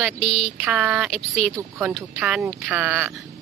สวัสดีค่ะ FC ทุกคนทุกท่านค่ะ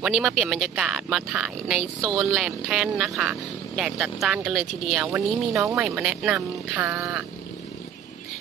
วันนี้มาเปลี่ยนบรรยากาศมาถ่ายในโซนแหลมแท่นนะคะแดดจัดจ้านกันเลยทีเดียว วันนี้มีน้องใหม่มาแนะนำค่ะ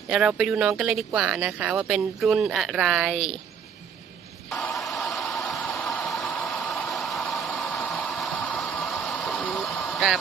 เดี๋ยวเราไปดูน้องกันเลยดีกว่านะคะ ว่าเป็นรุ่นอะไร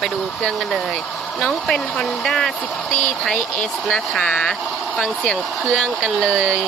ไปดูเครื่องกันเลย น้องเป็น Honda City Type S นะคะ ฟังเสียงเครื่องกันเลย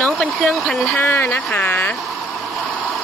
น้องเป็นเครื่องพันห้านะคะ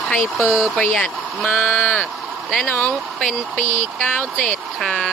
ไฮเปอร์ประหยัดมาก และน้องเป็นปี 97 ค่ะ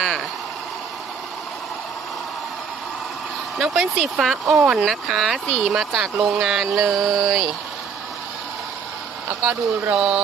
น้องเป็นสีฟ้าอ่อนนะคะ สีมาจากโรงงานเลย แล้วก็ดูล้อ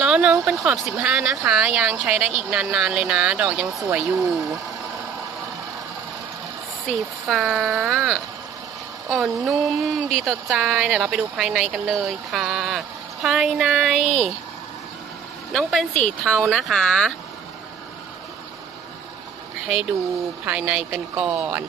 ล้อน้องเป็นขอบ 15 นะคะ ยางใช้ได้อีกนานๆเลยนะ ดอกยังสวยอยู่ สีฟ้า อ่อนนุ่มดีต่อใจเดี๋ยวเราไปดูภายในกันเลยค่ะ ภายใน น้องเป็นสีเทานะคะ ให้ดูภายในกันก่อน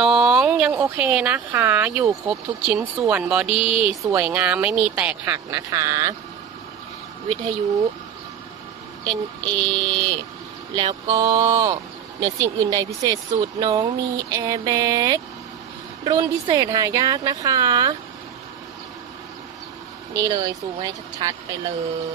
น้องยังโอเคนะคะ อยู่ครบทุกชิ้นส่วนบอดี้สวยงามไม่มีแตกหักนะคะ วิทยุ NA แล้วก็ เหนือสิ่งอื่นใดพิเศษสุดน้องมีแอร์แบ็กรุ่นพิเศษหายากนะคะ นี่เลยซูมให้ชัดๆไปเล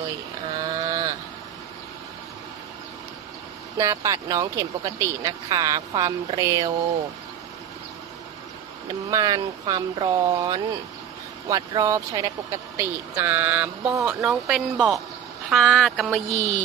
ยอ่าหน้าปัดน้องเข็มปกตินะคะ ความเร็ว น้ำมันความร้อน วัดรอบใช้ได้ปกติจ้าเบาะน้องเป็นเบาะผ้ากำมะหยี่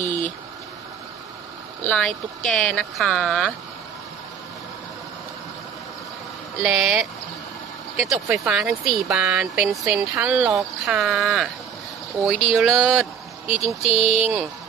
ลายตุ๊กแกนะคะ และกระจกไฟฟ้าทั้ง 4 บานเป็นเซนทัลล็อกค่ะ โอ้ยดีเลิศดีจริง ๆ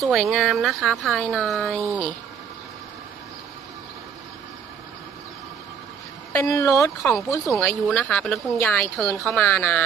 สวยงามนะคะภายใน เป็นรถของผู้สูงอายุนะคะ เป็นรถคุณยายเทิร์นเข้ามานะ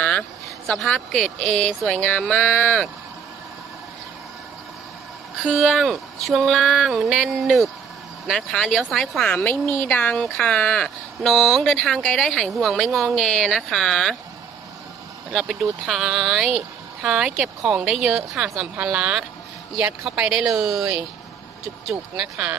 สภาพเกรด A สวยงามมาก เครื่องช่วงล่างแน่นหนึบนะคะเลี้ยวซ้ายขวาไม่มีดังค่ะ น้องเดินทางไกลได้หายห่วงไม่งองแงนะคะ เราไปดูท้าย ท้ายเก็บของได้เยอะค่ะสัมภาระยัดเข้าไปได้เลย จุกๆนะคะ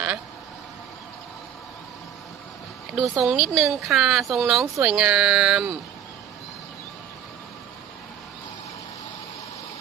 ดูทรงนิดนึงค่ะ ทรงน้องสวยงาม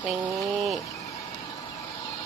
นี่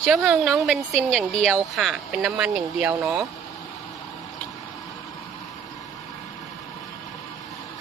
ชื้อเพลิงน้องเบนซินอย่างเดียวค่ะ เป็นน้ำมันอย่างเดียวเนาะ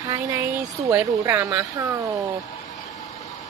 ภายในสวยหรูหรามาเฮา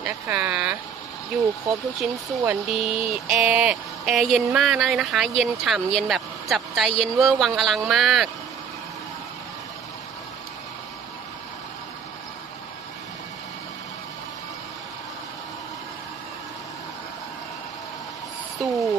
นะคะ อยู่ครบทุกชิ้นส่วนดี แอร์ แอร์เย็นมากเลยนะคะ เย็นฉ่ำเย็นแบบจับใจเย็นเวอร์วังอลังมาก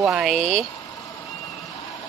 วย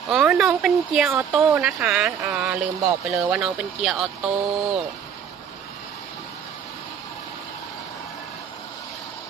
อ๋อ น้องเป็นเกียร์ออโต้นะคะ อ่า ลืมบอกไปเลยว่าน้องเป็นเกียร์ออโต้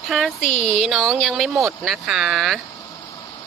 ภาษีน้องยังไม่หมดนะคะ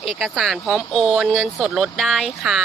เอกสารพร้อมโอน เงินสดลดได้ค่ะ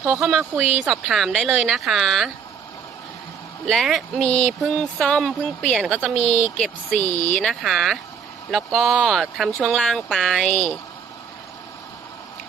โทรเข้ามาคุยสอบถามได้เลยนะคะ และมีพึ่งซ่อมพึ่งเปลี่ยนก็จะมีเก็บสีนะคะ แล้วก็ทำช่วงล่างไป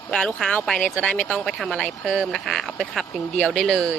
เวลาลูกค้าเอาไปเนี่ยจะได้ไม่ต้องไปทำอะไรเพิ่มนะคะ เอาไปขับอย่างเดียวได้เลย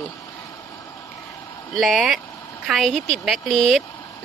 และใครที่ติดแบ็กลิส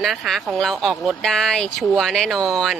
นะคะของเราออกรถได้ชัวร์แน่นอน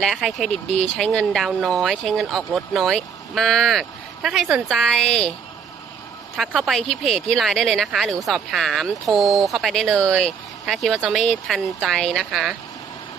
และใครเครดิตดีใช้เงินดาวน์น้อย ใช้เงินออกรถน้อยมาก ถ้าใครสนใจ ทักเข้าไปที่เพจที่ไลน์ได้เลยนะคะ หรือสอบถามโทรเข้าไปได้เลย ถ้าคิดว่าจะไม่ทันใจนะคะ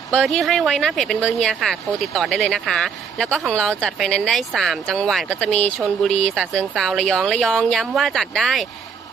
เบอร์ที่ให้ไว้หน้าเพจเป็นเบอร์เฮียค่ะ โทรติดต่อได้เลยนะคะ แล้วก็ของเราจัดไฟแนนซ์ได้ 3 จังหวัดก็จะมีชนบุรีสระเชิงเซาระยองระยองย้ำว่าจัดได้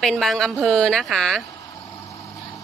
เป็นบางอำเภอนะคะ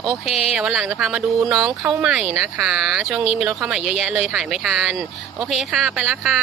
โอเคเดี๋ยววันหลังจะพามาดูน้องเข้าใหม่นะคะ ช่วงนี้มีรถเข้าใหม่เยอะแยะเลยถ่ายไม่ทัน โอเคค่ะไปละค่ะ